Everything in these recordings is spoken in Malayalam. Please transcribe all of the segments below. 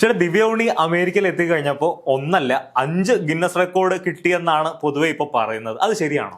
ചില ദിവ്യ അമേരിക്കയിൽ എത്തിക്കഴിഞ്ഞപ്പോൾ ഒന്നല്ല അഞ്ച് ഗിന്നസ് റെക്കോർഡ് കിട്ടിയെന്നാണ് പൊതുവെ ഇപ്പൊ പറയുന്നത്. അത് ശരിയാണോ?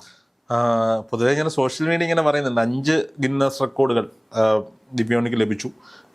പൊതുവെ ഇങ്ങനെ സോഷ്യൽ മീഡിയ ഇങ്ങനെ പറയുന്നുണ്ട്. അഞ്ച് ഗിന്നസ് റെക്കോർഡുകൾ ദിവ്യോണിക്ക് ലഭിച്ചു.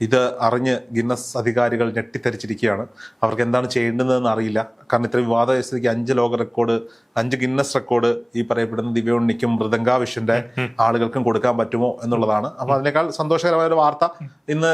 ഇത് അറിഞ്ഞ് ഗിന്നസ് അധികാരികൾ ഞെട്ടിത്തരിച്ചിരിക്കുകയാണ് അവർക്ക് എന്താണ് ചെയ്യേണ്ടതെന്ന് അറിയില്ല. കാരണം ഇത്ര വിവാദ കേസിലേക്ക് അഞ്ച് ലോക റെക്കോർഡ് അഞ്ച് ഗിന്നസ് റെക്കോർഡ് ഈ പറയപ്പെടുന്ന ദിവ്യോണിക്കും മൃദംഗാവിഷന്റെ ആളുകൾക്കും കൊടുക്കാൻ പറ്റുമോ എന്നുള്ളതാണ്. അപ്പൊ അതിനേക്കാൾ സന്തോഷകരമായ ഒരു വാർത്ത ഇന്ന്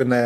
പിന്നെ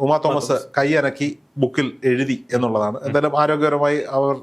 ഉമാ തോമസ് കൈയനക്കി ബുക്കിൽ എഴുതി എന്നുള്ളതാണ്. എന്തായാലും ആരോഗ്യപരമായി അവർ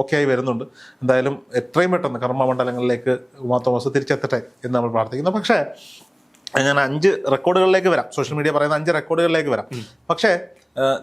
ഓക്കെ ആയി വരുന്നുണ്ട്. എന്തായാലും എത്രയും പെട്ടെന്ന് കർമ്മമണ്ഡലങ്ങളിലേക്ക് ഉമാ തോമസ് തിരിച്ചെത്തട്ടെ എന്ന് നമ്മൾ പ്രാർത്ഥിക്കുന്നു. പക്ഷേ ഞാൻ അഞ്ച് റെക്കോർഡുകളിലേക്ക് വരാം. സോഷ്യൽ മീഡിയ പറയുന്ന അഞ്ച് റെക്കോർഡുകളിലേക്ക് വരാം. പക്ഷേ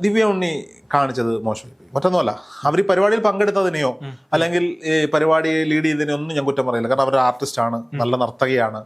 ദിവ്യ ഉണ്ണി കാണിച്ചത് മോശമായി പോയി. മറ്റൊന്നുമല്ല അവർ ഈ പരിപാടിയിൽ പങ്കെടുത്തതിനെയോ അല്ലെങ്കിൽ ഈ പരിപാടിയെ ലീഡ് ചെയ്തതിനെയോ ഒന്നും ഞാൻ കുറ്റം പറയില്ല. കാരണം അവർ ആർട്ടിസ്റ്റ് ആണ് നല്ല നർത്തകയാണ്.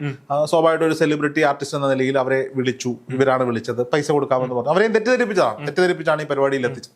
സ്വാഭാവികമായിട്ട് ഒരു സെലിബ്രിറ്റി ആർട്ടിസ്റ്റ് എന്ന നിലയിൽ അവരെ വിളിച്ചു ഇവരാണ് വിളിച്ചത്. പൈസ കൊടുക്കാമെന്ന് പറഞ്ഞു. അവരെയും തെറ്റിദ്ധരിപ്പിച്ചതാണ്. തെറ്റിദ്ധരിപ്പിച്ചാണ് ഈ പരിപാടിയിൽ എത്തിച്ചത്.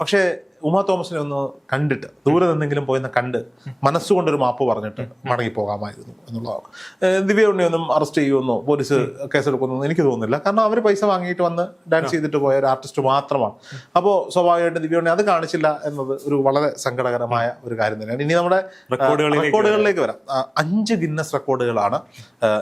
പക്ഷേ ഉമാ തോമസിനെ ഒന്ന് കണ്ടിട്ട് ദൂരെ നിന്നെങ്കിലും പോയെന്ന് കണ്ട് മനസ്സുകൊണ്ടൊരു മാപ്പ് പറഞ്ഞിട്ട് മടങ്ങി പോകാമായിരുന്നു എന്നുള്ളതാണ് ദിവ്യ ഉണ്ണിയൊന്നും അറസ്റ്റ് ചെയ്യുമെന്നോ പോലീസ് കേസെടുക്കുമെന്നോ എനിക്ക് തോന്നുന്നില്ല. കാരണം അവർ പൈസ വാങ്ങിയിട്ട് വന്ന് ഡാൻസ് ചെയ്തിട്ട് പോയ ഒരു ആർട്ടിസ്റ്റ് മാത്രമാണ്. അപ്പോൾ സ്വാഭാവികമായിട്ട് ദിവ്യ ഉണ്ണി അത് കാണിച്ചില്ല എന്നത് ഒരു വളരെ സങ്കടകരമായ ഒരു കാര്യം തന്നെയാണ്. ഇനി നമ്മുടെ റെക്കോർഡുകളിലേക്ക് റെക്കോർഡുകളിലേക്ക് വരാം. അഞ്ച് ഗിന്നസ് റെക്കോർഡുകളാണ്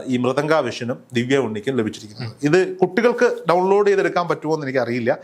ഈ മൃദംഗ വിഷനും ദിവ്യ ഉണ്ണിക്കും ലഭിച്ചിരിക്കുന്നത്. ഇത് കുട്ടികൾക്ക് ഡൗൺലോഡ് ചെയ്തെടുക്കാൻ പറ്റുമോ എന്ന് എനിക്ക് അറിയില്ല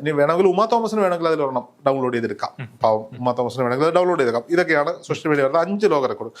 ഇനി വേണമെങ്കിൽ ഉമാ തോമസിന് വേണമെങ്കിൽ അതിൽ ഒരെണ്ണം ഡൗൺലോഡ് ചെയ്തെടുക്കാം. പാവം ഉമാ തോമസിന് വേണമെങ്കിൽ അത് ഡൗൺലോഡ് ചെയ്തെടുക്കാം. ഇതൊക്കെയാണ് സോഷ്യൽ മീഡിയ അഞ്ച് ലോക റെക്കോർഡ്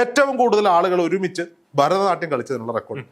ഏറ്റവും കൂടുതൽ ആളുകൾ ഒരുമിച്ച് ഭരതനാട്യം കളിച്ചതിനുള്ള റെക്കോർഡ്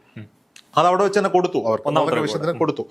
അത് അവിടെ വെച്ച് തന്നെ കൊടുത്തു അവർക്ക്. ഒന്നാമത്തെ വിഷയത്തിന് കൊടുത്തു.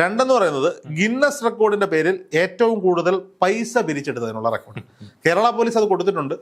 രണ്ടെന്ന് പറയുന്നത് ഗിന്നസ് റെക്കോർഡിന്റെ പേരിൽ ഏറ്റവും കൂടുതൽ പൈസ പിരിച്ചെടുത്തതിനുള്ള റെക്കോർഡ് കേരള പോലീസ് അത് കൊടുത്തിട്ടുണ്ട്.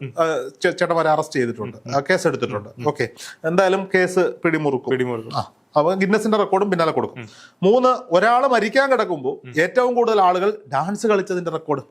ചേട്ടന്മാരെ അറസ്റ്റ് ചെയ്തിട്ടുണ്ട്. കേസ് എടുത്തിട്ടുണ്ട്. ഓക്കെ. എന്തായാലും കേസ് പിടിമുറുക്കും. പിടിമുറുക്കും. അപ്പൊ ഗിന്നസിന്റെ റെക്കോർഡും പിന്നാലെ കൊടുക്കും. മൂന്ന് ഒരാൾ മരിക്കാൻ കിടക്കുമ്പോൾ ഏറ്റവും കൂടുതൽ ആളുകൾ ഡാൻസ് കളിച്ചതിന്റെ റെക്കോർഡ്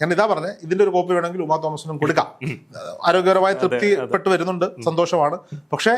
ഞാൻ ഇതാ പറഞ്ഞത് ഇതിന്റെ ഒരു കോപ്പി വേണമെങ്കിൽ ഉമാ തോമസിനും കൊടുക്കാം. ആരോഗ്യപരമായി തൃപ്തിപ്പെട്ട് വരുന്നുണ്ട് സന്തോഷമാണ്. പക്ഷേ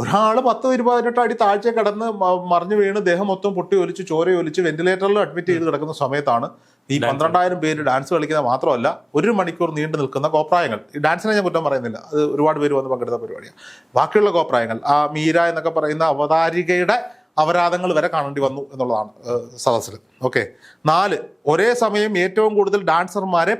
ഒരാൾ പത്ത് ഇരുപതിനെട്ട് അടി താഴ്ച കടന്ന് മറിഞ്ഞു വീണ് ദേഹം മൊത്തം പൊട്ടി ഒലിച്ച് ചോര ഒലിച്ച് വെന്റിലേറ്ററിൽ അഡ്മിറ്റ് ചെയ്ത് കിടക്കുന്ന സമയത്താണ് ഈ പന്ത്രണ്ടായിരം പേര് ഡാൻസ് കളിക്കുന്നത് മാത്രമല്ല ഒരു മണിക്കൂർ നീണ്ടു നിൽക്കുന്ന കോപ്രായങ്ങൾ ഈ ഡാൻസിനെ ഞാൻ കുറ്റം പറയുന്നില്ല. അത് ഒരുപാട് പേര് വന്ന് പങ്കെടുത്ത പരിപാടിയാണ് ബാക്കിയുള്ള കോപ്രായങ്ങൾ ആ മീര എന്നൊക്കെ പറയുന്ന അവതാരികയുടെ അപരാധങ്ങൾ വരെ കാണേണ്ടി വന്നു എന്നുള്ളതാണ് സദസ്സിൽ. ഓക്കെ. നാല് ഒരേ സമയം ഏറ്റവും കൂടുതൽ ഡാൻസർമാരെ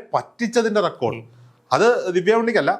പറ്റിച്ചതിന്റെ റെക്കോർഡ് അത് ദിവ്യാവണ്ണിക്കല്ല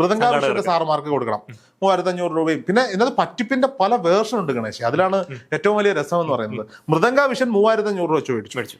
മൃദംഗാഭിഷേക സാറുമാർക്ക് കൊടുക്കണം. മൂവായിരത്തി അഞ്ഞൂറ് രൂപയും. പിന്നെ ഇതിനകത്ത് പറ്റിപ്പിന്റെ പല വേർഷൻ ഉണ്ട് ഗണേശ്. അതിലാണ് ഏറ്റവും വലിയ രസം എന്ന് പറയുന്നത്. മൃദംഗാവിഷൻ മൂവായിരത്തി അഞ്ഞൂറ് രൂപ വെച്ച് മേടിച്ചു. മേടിച്ചു.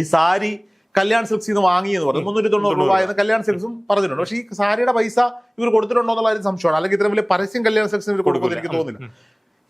ഈ സാരി കല്യാൺ സിൽക്സിൽ നിന്ന് വാങ്ങി എന്ന് പറഞ്ഞു. മുന്നൂറ്റി തൊണ്ണൂറ് രൂപ എന്ന് കല്യാൺ സിൽക്സും പറഞ്ഞിട്ടുണ്ട്. പക്ഷേ ഈ സാരിയുടെ പൈസ ഇവർ കൊടുത്തിട്ടുണ്ടോ എന്നുള്ള കാര്യം സംശയമാണ്. അല്ലെങ്കിൽ ഇത്രയും വലിയ പരസ്യം കല്യാൺ സിൽക്സിന് ഇവർ കൊടുക്കുമെന്ന് എനിക്ക് തോന്നുന്നില്ല.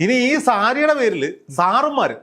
ഇനി ഈ സാരിയുടെ പേരിൽ സാറുമാര്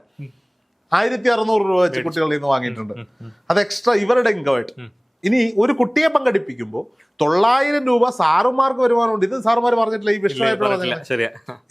ആയിരത്തി അറുന്നൂറ് രൂപ വെച്ച് കുട്ടികളിൽ നിന്ന് വാങ്ങിയിട്ടുണ്ട്. അത് എക്സ്ട്രാ ഇവരുടെ ഇൻകമായിട്ട് ഇനി ഒരു കുട്ടിയെ പങ്കെടുപ്പിക്കുമ്പോൾ തൊള്ളായിരം രൂപ സാറുമാർക്ക് വരുമാനമുണ്ട്. ഇത് സാറുമാർ പറഞ്ഞിട്ടില്ല? ഈ വിഷയമായിട്ടുള്ള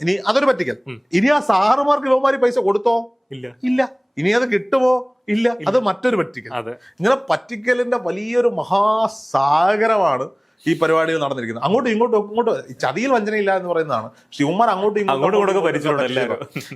ഇനി അതൊരു പറ്റിക്കൽ. ഇനി ആ സാറുമാർക്ക് ഇവന്മാര് പൈസ കൊടുത്തോ? ഇല്ല. ഇല്ല. ഇനി അത് കിട്ടുമോ? ഇല്ല. അത് മറ്റൊരു പറ്റിക്കൽ. ഇങ്ങനെ പറ്റിക്കലിന്റെ വലിയൊരു മഹാസാഗരമാണ് ഈ പരിപാടികൾ നടന്നിരിക്കുന്നത്. അങ്ങോട്ടും ഇങ്ങോട്ടും ഇങ്ങോട്ടും ചതിയിൽ വഞ്ചനയില്ല എന്ന് പറയുന്നതാണ്. ശിവന്മാർ അങ്ങോട്ടും ഇങ്ങോട്ടും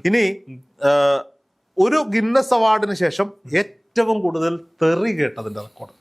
ഇനി ഒരു ഗിന്നസ് അവാർഡിന് ശേഷം ഏറ്റവും കൂടുതൽ തെറി കേട്ടതിന്റെ റെക്കോർഡ്.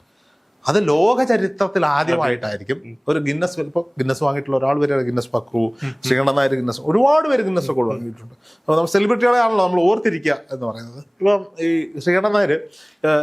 അത് ലോക ചരിത്രത്തിൽ ആദ്യമായിട്ടായിരിക്കും ഒരു ഗിന്നസ് ഇപ്പൊ ഗിന്നസ് വാങ്ങിയിട്ടുള്ള ഒരാൾ വരെ ഗിന്നസ് പക്കു ശ്രീകണ്ഠൻ നായർ ഗിന്നസ് ഒരുപാട് പേര് ഗിന്നസ് ഒക്കെ വാങ്ങിയിട്ടുണ്ട്. അപ്പോൾ നമ്മൾ സെലിബ്രിറ്റികളെ ആണല്ലോ നമ്മൾ ഓർത്തിരിക്കുക എന്ന് പറയുന്നത്. ഇപ്പം ഈ ശ്രീകണ്ഠൻ നായർ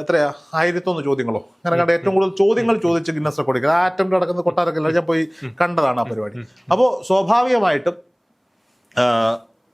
എത്രയാ? ആയിരത്തൊന്ന് ചോദ്യങ്ങളോ? അങ്ങനെ കണ്ട ഏറ്റവും കൂടുതൽ ചോദ്യങ്ങൾ ചോദിച്ച് ഗിന്നസ് റെക്കോർഡ് ആ അറ്റംപ്റ്റ് നടക്കുന്ന കൊട്ടാരക്കല്ല ഞാൻ പോയി കണ്ടതാണ് ആ പരിപാടി. അപ്പോൾ സ്വാഭാവികമായിട്ടും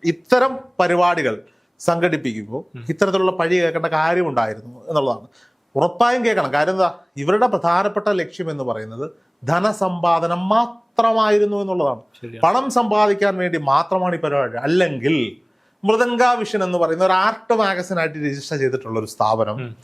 ഇത്തരം പരിപാടികൾ സംഘടിപ്പിക്കുമ്പോൾ ഇത്തരത്തിലുള്ള പഴി കേൾക്കേണ്ട കാര്യമുണ്ടായിരുന്നു എന്നുള്ളതാണ്. ഉറപ്പായും കേൾക്കണം. കാര്യം എന്താ? ഇവരുടെ പ്രധാനപ്പെട്ട ലക്ഷ്യം എന്ന് പറയുന്നത് ധനസമ്പാദനം മാത്രമായിരുന്നു എന്നുള്ളതാണ്. പണം സമ്പാദിക്കാൻ വേണ്ടി മാത്രമാണ് ഈ പരിപാടി. അല്ലെങ്കിൽ മൃദംഗ വിഷൻ എന്ന് പറയുന്ന ഒരു ആർട്ട് മാഗസിൻ ആയിട്ട് രജിസ്റ്റർ ചെയ്തിട്ടുള്ള ഒരു സ്ഥാപനം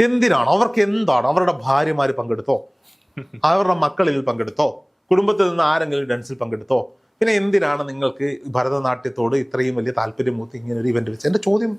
എന്തിനാണ്? അവർക്ക് എന്താണ്? അവരുടെ ഭാര്യമാര് പങ്കെടുത്തോ? അവരുടെ മക്കളിൽ പങ്കെടുത്തോ? കുടുംബത്തിൽ നിന്ന് ആരെങ്കിലും ഡാൻസിൽ പങ്കെടുത്തോ? പിന്നെ എന്തിനാണ് നിങ്ങൾക്ക് ഭരതനാട്യത്തോട് ഇത്രയും വലിയ താല്പര്യം മൂത്തി ഇങ്ങനെ ഒരു ഇവന്റ് വെച്ച് എന്റെ ചോദ്യം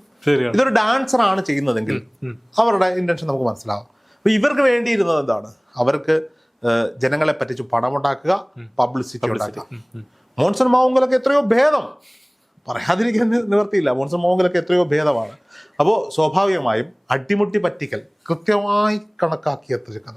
ഇതൊരു ഡാൻസർ ആണ് ചെയ്യുന്നതെങ്കിൽ അവരുടെ ഇന്റൻഷൻ നമുക്ക് മനസ്സിലാവും. അപ്പൊ ഇവർക്ക് വേണ്ടിയിരുന്നത് എന്താണ്? അവർക്ക് ജനങ്ങളെ പറ്റിച്ച് പണമുണ്ടാക്കുക പബ്ലിസിറ്റി ഉണ്ടാക്കുക. മോൺസൺ മാവുങ്കലൊക്കെ എത്രയോ ഭേദം. പറയാതിരിക്കാൻ നിവർത്തിയില്ല. മോൺസൺ മാവുങ്കലൊക്കെ എത്രയോ ഭേദമാണ്. അപ്പോൾ സ്വാഭാവികമായും അടിമുട്ടി പറ്റിക്കൽ കൃത്യമായി കണക്കാക്കിയ തിരക്കഥ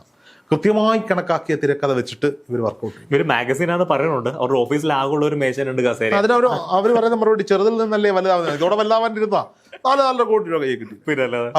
കൃത്യമായി കണക്കാക്കിയ തിരക്കഥ വെച്ചിട്ട് ഇവർ വർക്കൗട്ട് ഇവർ മാഗസീനാന്ന് പറയുന്നുണ്ട്. അവരുടെ ഓഫീസിൽ ആകുള്ള ഒരു മേശനുണ്ട് കസേര അതിനവർ അവർ പറയുന്ന മറുപടി ചെറുതിൽ നിന്നല്ലേ വലുതാവുന്നത്? ഇതോടെ വലുതാവാണ്ടിരുന്ന നാല് നാലര കോടി രൂപ കൈ കിട്ടി.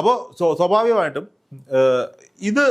അപ്പോൾ സ്വാഭാവികമായിട്ടും ഇത്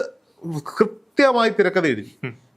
കൃത്യമായി തിരക്കഥ എഴുതി.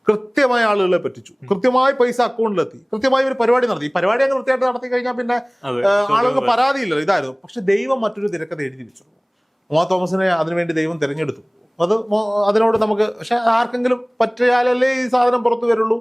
കൃത്യമായ ആളുകളെ പറ്റിച്ചു. കൃത്യമായി പൈസ അക്കൗണ്ടിലെത്തി. കൃത്യമായി ഒരു പരിപാടി നടത്തി. ഈ പരിപാടി അങ്ങ് കൃത്യമായിട്ട് നടത്തി കഴിഞ്ഞാൽ പിന്നെ ആളുകൾക്ക് പരാതിയില്ലല്ലോ. ഇതായിരുന്നു. പക്ഷെ ദൈവം മറ്റൊരു തിരക്കഥ എഴുതി വെച്ചു ഉമാ തോമസിനെ അതിനുവേണ്ടി ദൈവം തിരഞ്ഞെടുത്തു. അത് അതിനോട് നമുക്ക് പക്ഷെ ആർക്കെങ്കിലും പറ്റിയാലല്ലേ ഈ സാധനം പുറത്തു വരുള്ളൂ?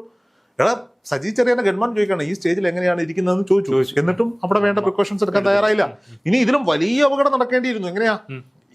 എടാ സജി ചെറിയ ഗൺമാൻ ചോദിക്കണം ഈ സ്റ്റേജിൽ എങ്ങനെയാണ് ഇരിക്കുന്നതെന്ന്? ചോദിച്ചു. എന്നിട്ടും അവിടെ വേണ്ട പ്രിക്കോഷൻസ് എടുക്കാൻ തയ്യാറായില്ല. ഇനി ഇതിലും വലിയ അപകടം നടക്കേണ്ടിയിരുന്നു. എങ്ങനെയാ?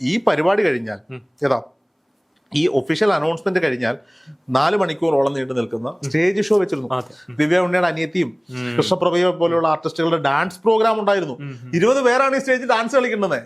ഈ പരിപാടി കഴിഞ്ഞാൽ ഏതാ? ഈ ഒഫീഷ്യൽ അനൗൺസ്മെന്റ് കഴിഞ്ഞാൽ നാല് മണിക്കൂറോളം നീണ്ടു നിൽക്കുന്ന സ്റ്റേജ് ഷോ വെച്ചിരുന്നു. ദിവ്യ ഉണ്ണിയുടെ അനിയത്തിയും കൃഷ്ണപ്രഭയോ പോലെയുള്ള ആർട്ടിസ്റ്റുകളുടെ ഡാൻസ് പ്രോഗ്രാം ഉണ്ടായിരുന്നു. ഇരുപത് പേരാണ് ഈ സ്റ്റേജിൽ ഡാൻസ് കളിക്കേണ്ടത്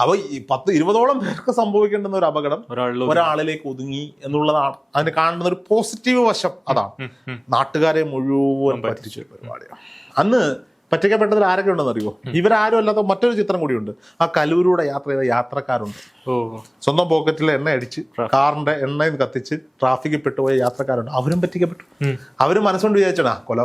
ഓ അപ്പൊ ഈ പത്ത് ഇരുപതോളം പേർക്ക് സംഭവിക്കേണ്ടുന്ന ഒരു അപകടം ഒരാളിലേക്ക് ഒതുങ്ങി എന്നുള്ളതാണ്. അതിന് കാണുന്ന ഒരു പോസിറ്റീവ് വശം അതാണ്. നാട്ടുകാരെ മുഴുവൻ പറ്റിച്ച ഒരു പരിപാടിയാണ്. അന്ന് പറ്റിക്കപ്പെട്ടതിൽ ആരൊക്കെ ഉണ്ടെന്ന് അറിയോ ഇവരാരും അല്ലാത്ത മറ്റൊരു ചിത്രം കൂടിയുണ്ട്. ആ കലൂരൂടെ യാത്ര ചെയ്ത യാത്രക്കാരുണ്ട്. ഓ. സ്വന്തം പോക്കറ്റിലെ എണ്ണ അടിച്ച് കാറിന്റെ എണ്ണയിൽ കത്തിച്ച് ട്രാഫിക്കിൽ പെട്ടുപോയ യാത്രക്കാരുണ്ട്. അവരും പറ്റിക്കപ്പെട്ടു. അവരും മനസ്സുകൊണ്ട് വിചാരിച്ചോടാ കൊല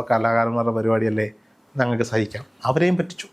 കലാകാരന്മാരുടെ പരിപാടിയല്ലേ? ഞങ്ങൾക്ക് സഹിക്കാം. അവരെയും പറ്റിച്ചു.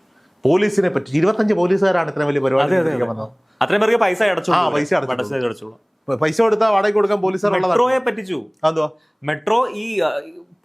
പോലീസിനെ പറ്റി ഇരുപത്തഞ്ച് പോലീസുകാരാണ് ഇത്രയും വലിയ പരിപാടി വന്നത്. അത്രയും പേർക്ക് പൈസ അടച്ചു ആ, പൈസ അടച്ചു. പൈസ കൊടുത്താൽ വാടക കൊടുക്കാൻ പോലീസ് മെട്രോയെ പറ്റിച്ചു. അതോ മെട്രോ ഈ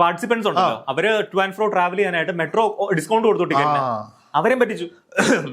പാർട്ടിസിപ്പൻസ് ഉണ്ടല്ലോ. അവർ ടു ആൻഡ് ഫ്രോ ട്രാവൽ ചെയ്യാനായിട്ട് മെട്രോ ഡിസ്കൗണ്ട് കൊടുത്തു ടിക്കറ്റിന് അവരെയും പറ്റിച്ചു.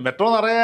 മെട്രോ നിറയെ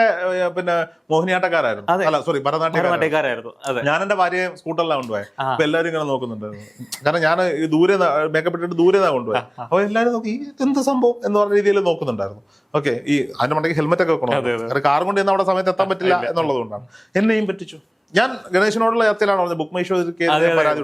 പിന്നെ മോഹിനിയാട്ടക്കാരായിരുന്നു. അല്ല സോറി ഭരതനാട്യക്കാരായിരുന്നു. ഞാൻ എന്റെ ഭാര്യയെ സ്കൂട്ടറിലാണ് കൊണ്ടുപോയത്. അപ്പൊ എല്ലാവരും ഇങ്ങനെ നോക്കുന്നുണ്ടായിരുന്നു കാരണം ഞാൻ ദൂരെ മേക്കപ്പ് ഇട്ടിട്ട് ദൂരെ കൊണ്ടുപോയത് അപ്പൊ എല്ലാവരും നോക്കി "ഈ എന്ത് സംഭവം? എന്ന് പറഞ്ഞ രീതിയിൽ നോക്കുന്നുണ്ടായിരുന്നു. ഓക്കെ ഈ അതിന്റെ മണ്ടയ്ക്ക് ഹെൽമെറ്റ് ഒക്കെ വെക്കണം കാർ കൊണ്ട് ചെന്ന് അവിടെ സമയത്ത് എത്താൻ പറ്റില്ല എന്നുള്ളത് കൊണ്ടാണ് എന്നെയും പറ്റിച്ചു. ഞാൻ ഗണേശനോടുള്ള യാത്രയിലാണ് പറഞ്ഞത്. ബുക്ക് മൈ അതെ, ഷോയ്ക്കെതിരെ അതെ, പരാതി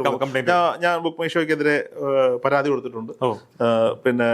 ഞാൻ ബുക്ക് മൈ ഷോയ്ക്കെതിരെ ഏ, പരാതി കൊടുത്തിട്ടുണ്ട്. പിന്നെ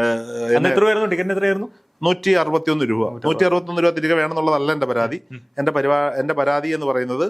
എത്ര ആയിരുന്നു ടിക്കറ്റ് എത്രയായിരുന്നു? നൂറ്റി അറുപത്തിയൊന്ന് രൂപ. നൂറ്റി അറുപത്തിയൊന്ന് രൂപ തിരികെ വേണമെന്നുള്ളതല്ല എന്റെ പരാതി. എന്റെ പരിപാ എന്റെ പരാതി എന്ന് പറയുന്നത്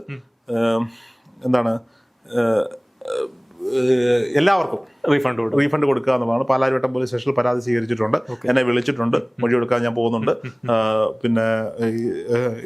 എന്താണ് എല്ലാവർക്കും. റീഫണ്ട് റീഫണ്ട് കൊടുക്കുക എന്നുള്ളതാണ്. പാലാരിവട്ടം പോലീസ് സ്റ്റേഷനിൽ പരാതി സ്വീകരിച്ചിട്ടുണ്ട്. എന്നെ വിളിച്ചിട്ടുണ്ട്. മൊഴി കൊടുക്കാൻ ഞാൻ പോകുന്നുണ്ട്. പിന്നെ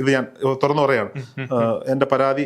ഇത് ഞാൻ തുറന്നു പറയാണ് എന്റെ പരാതി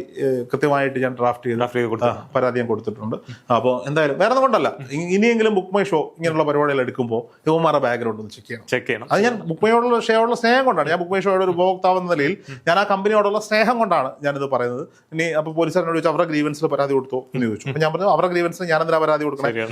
കൃത്യമായിട്ട് ഞാൻ ഡ്രാഫ്റ്റ് ചെയ്ത് പരാതി ഞാൻ കൊടുത്തിട്ടുണ്ട്. അപ്പോൾ എന്തായാലും വേറെ ഒന്നും കൊണ്ടല്ല. ഇനിയെങ്കിലും ബുക്ക് മൈ ഷോ ഇങ്ങനെയുള്ള പരിപാടികൾ എടുക്കുമ്പോൾ യുവമാരുടെ ബാക്ക്ഗ്രൗണ്ട് ഒന്ന് ചെക്ക് ചെയ്യണം. ചെക്ക് ചെയ്യണം. അത് ഞാൻ ബുക്ക് മൈയോടുള്ള ഷെയറുള്ള സ്നേഹം കൊണ്ടാണ്. ഞാൻ ബുക്ക് മൈ ഷോയുടെ ഒരു ഉപഭോക്താവ് എന്ന നിലയിൽ ഞാൻ ആ കമ്പനിയോടുള്ള സ്നേഹം കൊണ്ടാണ് ഞാനിത് പറയുന്നത്. ഇനി അപ്പോൾ പോലീസുകാരനോട് ചോദിച്ചു അവരുടെ ഗ്രീവൻസിൽ പരാതി കൊടുത്തു? എന്ന് ചോദിച്ചു. അപ്പോൾ ഞാൻ പറഞ്ഞു അവരുടെ ഗ്രീവൻസിൽ ഞാൻ എന്തിനാ പരാതി കൊടുക്കണേ?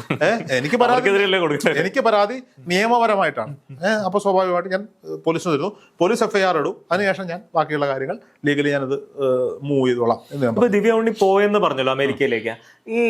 എനിക്ക് പരാതി എനിക്ക് പരാതി നിയമപരമായിട്ടാണ്. അപ്പോൾ സ്വാഭാവികമായിട്ട് ഞാൻ പോലീസിന് തരുന്നു പോലീസ് എഫ്ഐആർ ഇടും. അതിനുശേഷം ഞാൻ ബാക്കിയുള്ള കാര്യങ്ങൾ ലീഗലി ഞാനത് മൂവ് ചെയ്തോളാം എന്ന് ദിവ്യ ഉണ്ണി പോയെന്ന് പറഞ്ഞല്ലോ അമേരിക്കയിലേക്ക്. ഈ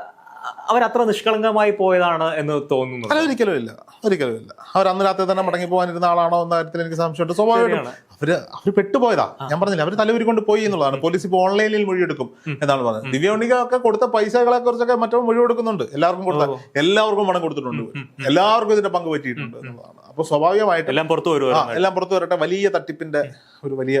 അവരത്ര നിഷ്കളങ്കമായി പോയതാണ് എന്ന് തോന്നുന്നു അല്ല ഒരിക്കലും ഇല്ല. ഒരിക്കലും ഇല്ല. അവർ അന്ന് രാത്രി തന്നെ മടങ്ങി പോകാനിരുന്ന ആളാണോ എന്ന കാര്യത്തിൽ എനിക്ക് സംശയമുണ്ട്. സ്വാഭാവികമാണ് അവർ അവർ പെട്ടുപോയതാ. ഞാൻ പറഞ്ഞില്ല അവർ തലവരി കൊണ്ട് പോയി എന്നുള്ളതാണ്. പോലീസ് ഇപ്പോൾ ഓൺലൈനിൽ മൊഴിയെടുക്കും എന്നാണ് പറഞ്ഞത്. ദിവ്യ ഒക്കെ കൊടുത്ത പൈസകളെ കുറിച്ചൊക്കെ മറ്റോ മൊഴി കൊടുക്കുന്നുണ്ട്. എല്ലാവർക്കും കൊടുത്ത എല്ലാവർക്കും പണം കൊടുത്തിട്ടുണ്ട്. എല്ലാവർക്കും ഇതിന്റെ പങ്ക് പറ്റിയിട്ടുണ്ട് എന്നുള്ളതാണ്. അപ്പൊ സ്വാഭാവികമായിട്ട് എല്ലാം പുറത്തു വരുവാ എല്ലാം പുറത്തു വരട്ടെ. വലിയ തട്ടിപ്പിന്റെ ഒരു വലിയ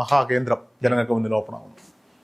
മഹാകേന്ദ്രം ജനങ്ങൾക്ക് മുന്നിൽ ഓപ്പൺ ആവുന്നു.